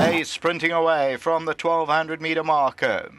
Ace sprinting away from the 1200 metre marker.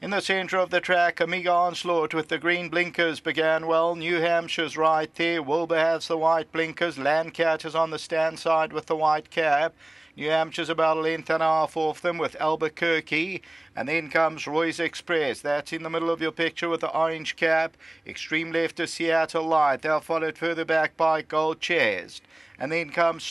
In the centre of the track, Amiga Onslaught with the green blinkers began well. New Hampshire's right there. Wilbur has the white blinkers. Landcat is on the stand side with the white cap. New Hampshire's about a length and a half off them with Albuquerque. And then comes Roy's Express. That's in the middle of your picture with the orange cap. Extreme left is Seattle Light. They're followed further back by Gold Chest. And then comes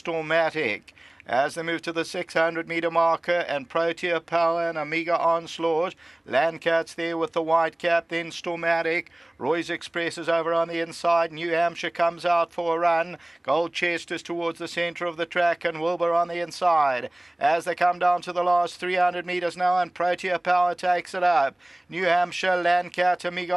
Stormatic as they move to the 600 meter marker and Protea Power and Amiga Onslaught. Landcats there with the white cap, then Stormatic. Roy's Express is over on the inside. New Hampshire comes out for a run. Gold Chest is towards the centre of the track and Wilbur on the inside. As they come down to the last 300 metres now and Protea Power takes it up. New Hampshire, Landcat, Amiga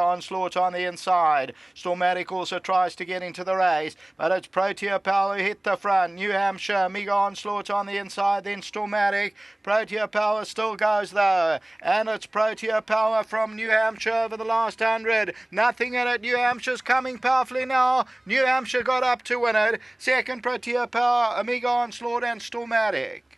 Onslaught on the inside. Stormatic also tries to get into the race, but it's Protea Power who hit the front. New Hampshire, Amiga Onslaught on the inside, then Stormatic. Protea Power still goes though, and it's Protea Power from New Hampshire over the last hundred. Nothing in it. New Hampshire's coming powerfully now. New Hampshire got up to win it. Second, Protea Power, Amiga Onslaught, and Stormatic.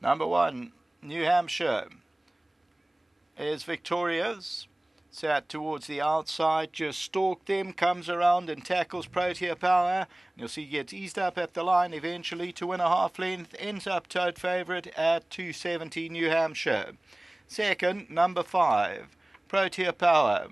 Number one, New Hampshire is victorious. out towards the outside, just stalked them, comes around and tackles Protea Power. You'll see he gets eased up at the line eventually to win a half length. Ends up tote favourite at 270 New Hampshire. Second, number five, Protea Power.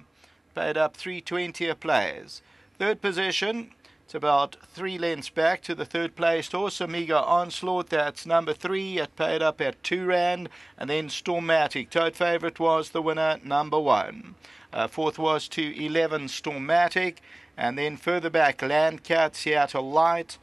Paid up 320 a players. Third position, it's about three lengths back to the third placed horse, Amiga Onslaught. That's number three. It paid up at two rand. And then Stormatic. Tote favourite was the winner, number one. Uh, fourth was to 11 Stormatic. And then further back, Landcat, Seattle Light.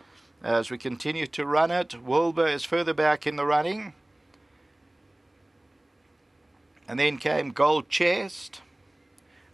As we continue to run it, Wilbur is further back in the running. And then came Gold Chest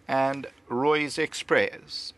and Roy's Express.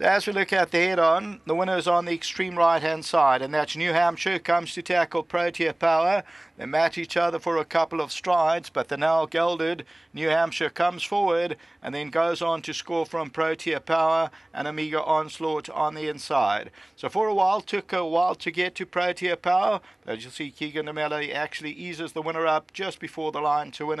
So as we look at the head-on, the winner is on the extreme right-hand side, and that's New Hampshire comes to tackle Protea Power. They match each other for a couple of strides, but the now gelded New Hampshire comes forward and then goes on to score from Protea Power and Amiga Onslaught on the inside. So for a while, took a while to get to Protea Power, but you'll see Keegan DeMello actually eases the winner up just before the line to win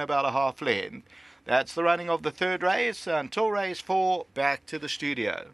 about a half length. That's the running of the third race. Until race four, back to the studio.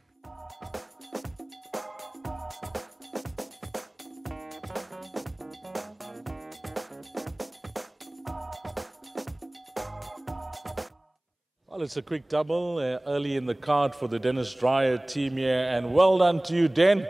Well, it's a quick double uh, early in the card for the Dennis Drier team here, and well done to you, Den,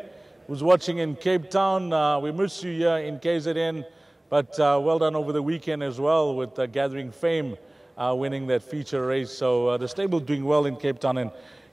who's watching in Cape Town. Uh, we miss you here in KZN, but uh, well done over the weekend as well with uh, Gathering Fame uh, winning that feature race. So uh, the stable doing well in Cape Town, and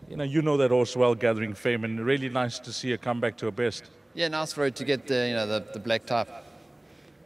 you know you know that horse well, Gathering Fame, and really nice to see her come back to her best. Yeah, nice for her to get the you know the, the black type.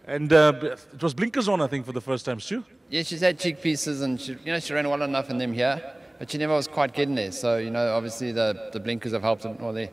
And it was blinkers on, I think, for the first time, Stu. Yeah, she's had cheek pieces and she, you know she ran well enough in them here, but she never was quite getting there. So you know obviously the, the blinkers have helped her more there.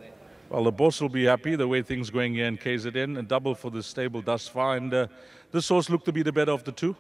Well, the boss will be happy the way things are going here in KZN. A double for the stable thus far, and uh, this horse looked to be the better of the two.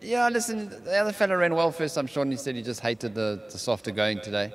Yeah, listen, the other fella ran well first. I'm sure, and he said he just hated the, the softer going today.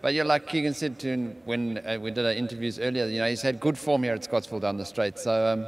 But yeah, like Keegan said to him when uh, we did our interviews earlier, you know he's had good form here at Scottsville down the straight. So um,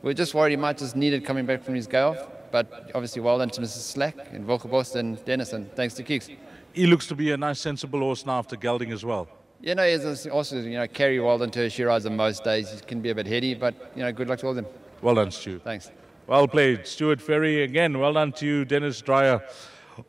we're just worried he might just need it coming back from his go off but obviously well done to Mrs. Slack and Volkerbost and Dennis, and thanks to Keeks. He looks to be a nice, sensible horse now after gelding as well. Yeah, no, he's also, you know, carry well done to her. She rides on most days. He can be a bit heady, but, you know, good luck to all of them. Well done, Stu. Thanks. Well played, Stuart Ferry. Again, well done to you, Dennis Drier.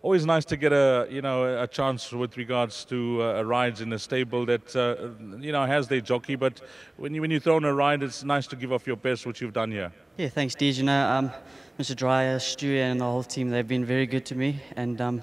Always nice to get a you know a chance with regards to uh, rides in a stable that uh, you know has their jockey. But when you when you throw in a ride, it's nice to give off your best, which you've done here. Yeah, thanks, Deej. You know, um, Mr. Drier, Stu, and the whole team, they've been very good to me. And um,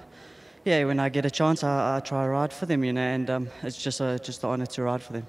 yeah, when I get a chance, I, I try to ride for them, you know, and um, it's just a, just an honour to ride for them.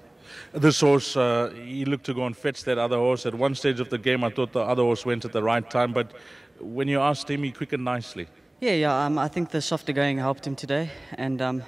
This horse, uh, he looked to go and fetch that other horse. At one stage of the game, I thought the other horse went at the right time, but when you asked him, he quickened nicely. Yeah, yeah. Um, I think the softer going helped him today, and um,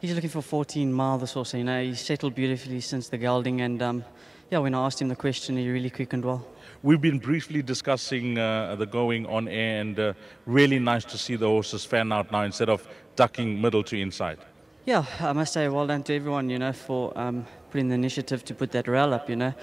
he's looking for 14 mile this horse. You know, he's settled beautifully since the gelding, and um, yeah, when I asked him the question, he really quickened well. We've been briefly discussing uh, the going on air, and uh, really nice to see the horses fan out now instead of ducking middle to inside. Yeah, I must say well done to everyone, you know, for um, putting the initiative to put that rail up, you know.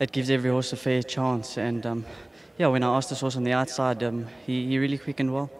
It gives every horse a fair chance. And um, yeah, when I asked this horse on the outside, um, he, he really quickened well.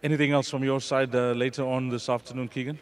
Anything else from your side uh, later on this afternoon, Keegan?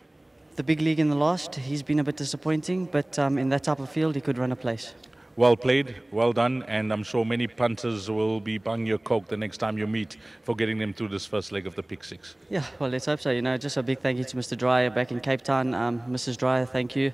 The big league in the last, he's been a bit disappointing, but um, in that type of field, he could run a place. Well played, well done, and I'm sure many punters will be banging your coke the next time you meet for getting them through this first leg of the pick six. Yeah, well, let's hope so. You know, just a big thank you to Mr. Drier back in Cape Town. Um, Mrs. Drier, thank you.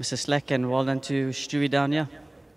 Mr. Slack, and well done to Stewie down here.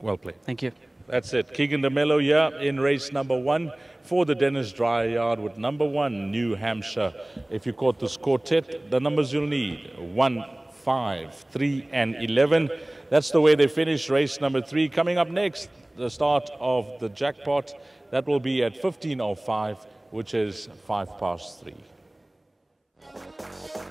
Well played. Thank you. That's it. Keegan DeMello here in race number one for the Dennis Drier Yard with number one, New Hampshire. If you caught this quartet, the numbers you'll need one, five, three, and 11. That's the way they finish race number three. Coming up next, the start of the jackpot. That will be at 15.05, which is five past three.